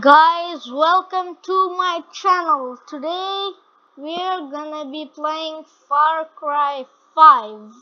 Guys, welcome to my channel. Today we're gonna be playing Far Cry 5.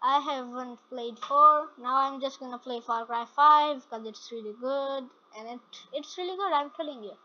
I haven't played 4. Now I'm just gonna play Far Cry 5 because it's really good and it it's really good. I'm telling you.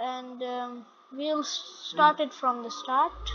And um, we'll start it from the start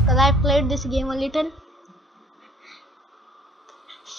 because I played this game a little.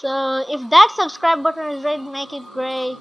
So if that subscribe button is red, make it gray.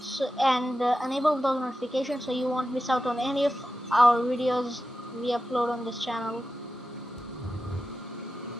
So and uh, enable those notifications so you won't miss out on any of our videos we upload on this channel.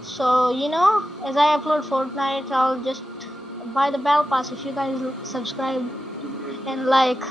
So you know, as I upload Fortnite, I'll just buy the battle pass if you guys subscribe and like.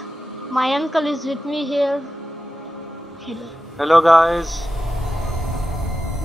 My uncle is with me here. Hello. Hello guys.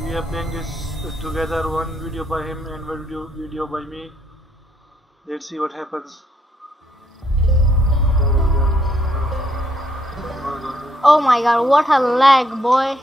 We are playing this together. One video by him and one video video by me. Let's see what happens. Oh my god, what a lag, boy.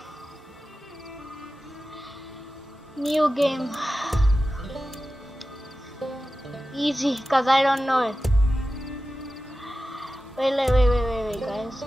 New game. Easy, cause I don't know it. Wait, wait, wait, wait, wait, wait, guys.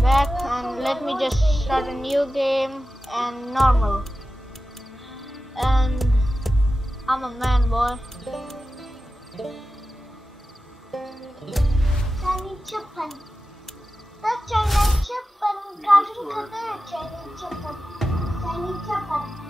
Back and let me just start a new game and normal. And I'm a man, boy. Chinese chicken. The Chinese chicken. Garden cutter. Chinese chicken. Chinese chicken.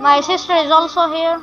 My sister is also here.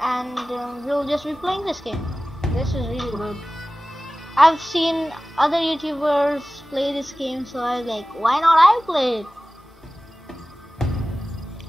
And uh, we'll just be playing this game. This is really good. I've seen other YouTubers play this game, so I was like, why not I play it?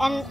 And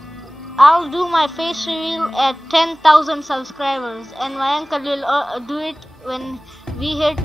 I'll do my face reveal at 10,000 subscribers, and my uncle will uh, do it when we hit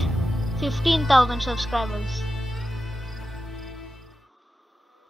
15,000 subscribers.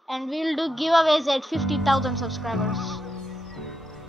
And we'll do giveaways at 50,000 subscribers.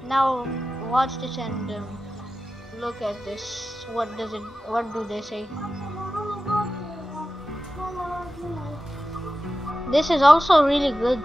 Now, watch this and um, look at this. What does it? What do they say? This is also really good.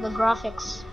The graphics.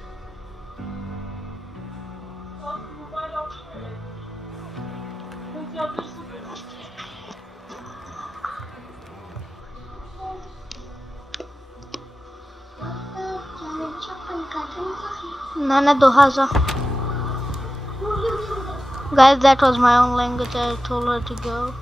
Guys, that was my own language. I told her to go.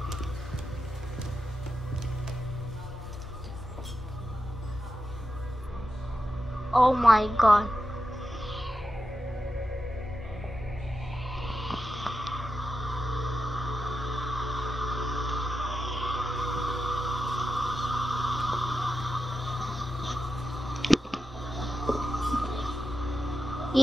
Oh my god.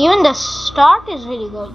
Even the start is really good.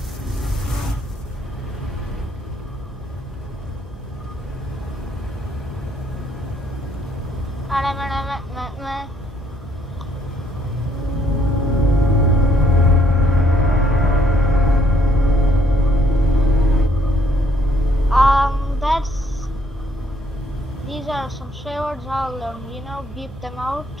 Are some swear words. I'll, um, you know, beep them out.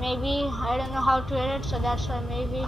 Maybe I don't know how to edit, so that's why maybe.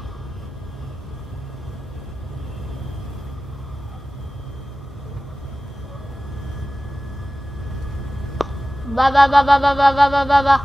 Ba ba ba ba ba ba ba ba ba ba.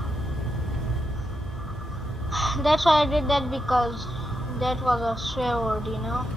That's why I did that because that was a swear word, you know.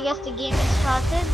I guess the game is started.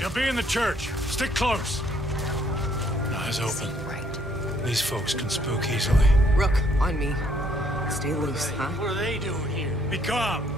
You'll be in the church. Stick close. Eyes open. Right. These folks can spook easily. Rook, on me. Stay loose, huh? What are they doing here? Be calm.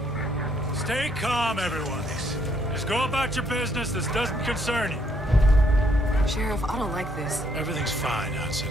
Stay calm, everyone. Just go about your business. This doesn't concern you. Sheriff, I don't like this. Everything's fine, Hudson.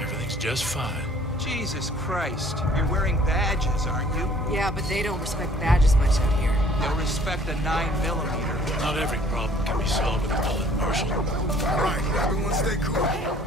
Everything's just fine. Jesus Christ. You're wearing badges, aren't you? Yeah, but they don't respect badges much out here. They'll respect a 9 millimeter. Not every problem can be solved with a bullet, Marshal. Right, everyone stay cool.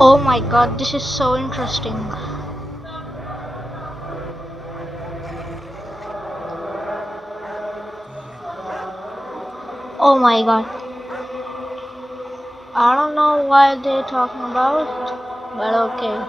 Oh my god, this is so interesting. Oh my god. I don't know why they're talking about, but okay.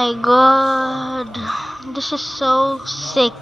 My god. This is so sick.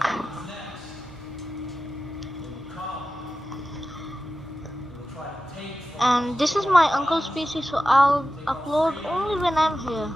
And this is my uncle's PC, so I'll upload only when I'm here.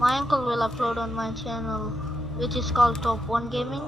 My uncle will upload on my channel, which is called Top 1 Gaming.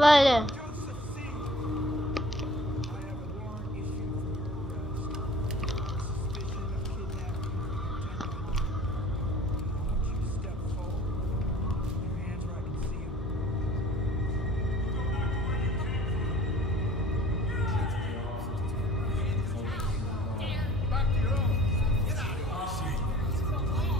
Right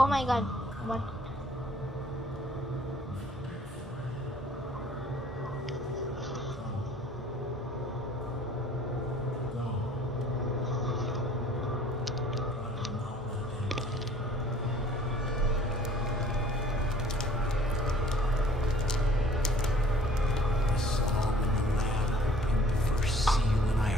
Oh my god. What?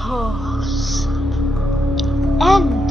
Horse. And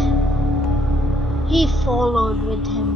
he followed with him.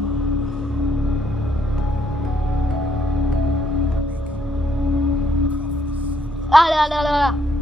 Ah, la, la, la.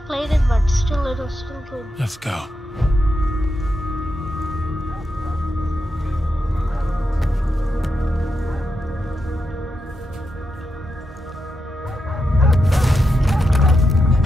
I've played it, but still, it was still good. Let's go.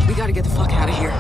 We gotta get the fuck out of here.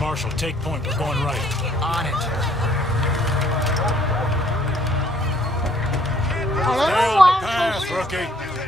Marshal, take point. We're going right. On it. I don't Stay know on the path, rookie.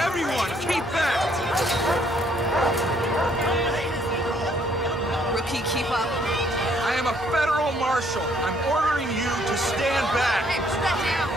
Everyone, keep back! Rookie, keep up. I am a federal marshal. I'm ordering you to stand back. Hey, put that down.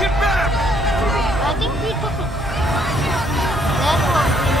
Get back! I think we took it. That's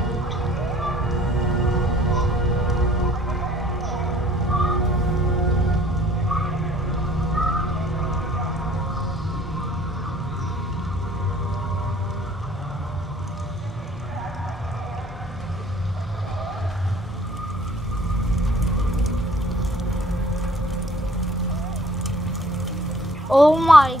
Oh my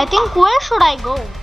I think where should I go?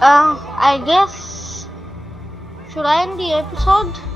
Uh, I guess Should I end the episode?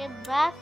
Okay, back.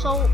So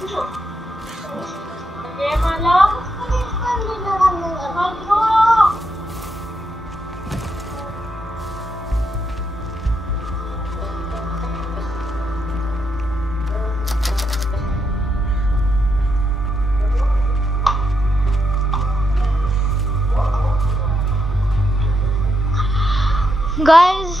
Guys,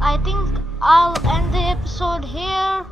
I think I'll end the episode here.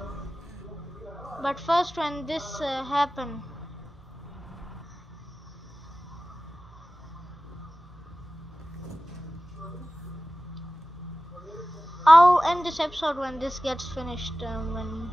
But first, when this uh, happened, I'll end this episode when this gets finished. Um, when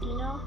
you know.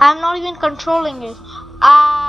I'm not even controlling it. Ah.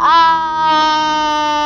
Ah!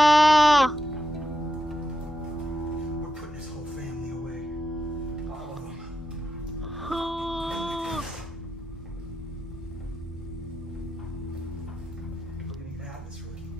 We're putting his whole family away. All of them. We're gonna this, rookie.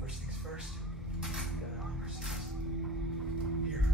First things first. Gotta arm ourselves. Here.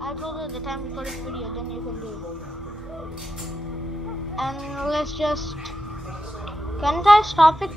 I'll go to the time recording video, then you can do it. And let's just can't I stop it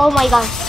oh my god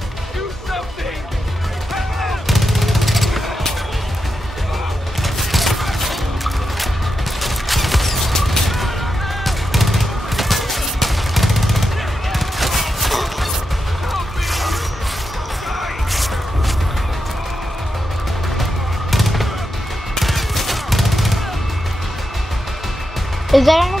is there anybody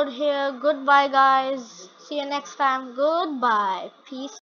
episode here. Goodbye, guys. See you next time. Goodbye. Peace.